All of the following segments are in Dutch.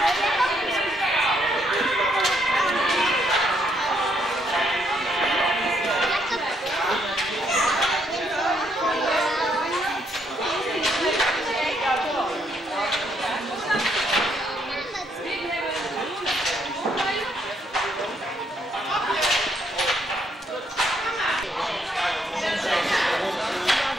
Vamos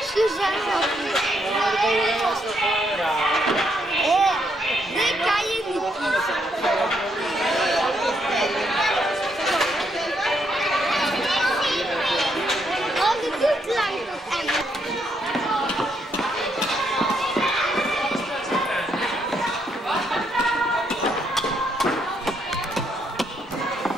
Krzyżanowicz. E, Ryka Jeniki.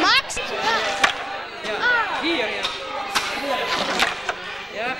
Max? Ja. Hier, ja. Ja,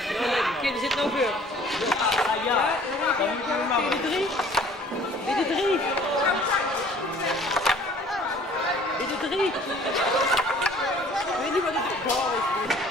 zit nog. Ja, drie. Dit de drie. Dit de drie. Niet wat het.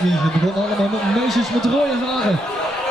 Wie het begon allemaal met meisjes met rode haren.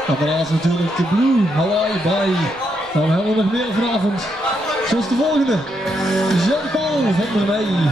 En daarnaast natuurlijk de Blue Hawaii bij. Nou hebben we nog meer vanavond. Zoals de volgende. Jean-Paul van der Meij.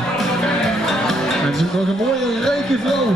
En zoekt nog een mooie rijke vrouw.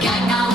Kijk nou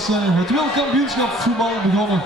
is het wereldkampioenschap voetbal begonnen.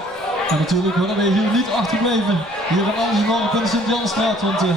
En natuurlijk willen wij hier niet achterblijven. Hier in Amsterdam in Sint-Janstraat. Want eh,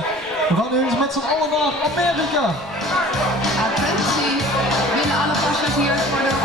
we gaan eens met z'n allen naar Amerika. Attentie! Willen alle passagiers voor de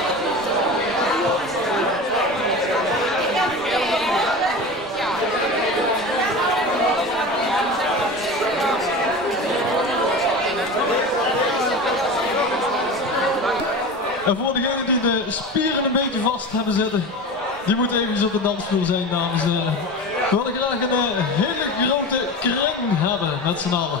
zijn, dames. We willen graag een eh, hele grote kring hebben met z'n allen.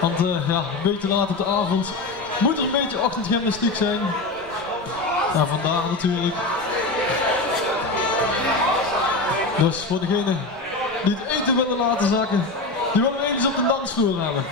Want eh, ja, een beetje laat op de avond moet er een beetje ochtendgymnastiek zijn. Ja, vandaar natuurlijk. Dus voor degenen die het eten willen laten zakken, die willen we eens op de dansvloer hebben.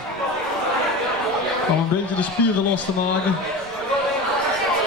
Om een beetje de spieren los te maken.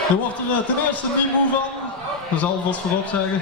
Je wordt er eh, ten eerste niet moe van, dat zal ik vast voorop zeggen.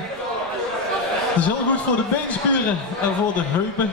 Het is heel goed voor de beenspieren en voor de heupen.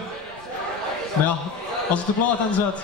Maar ja, als ik de plaat aanzet.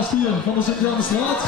Rest hier van de Sint-Janstraat.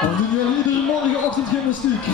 Dan doen jullie iedere morgenochtend gymnastiek.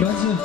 Mensen,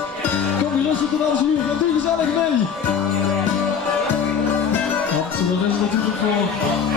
kom gerust op de dansvloer en doe gezellig mee. Want er is natuurlijk voor.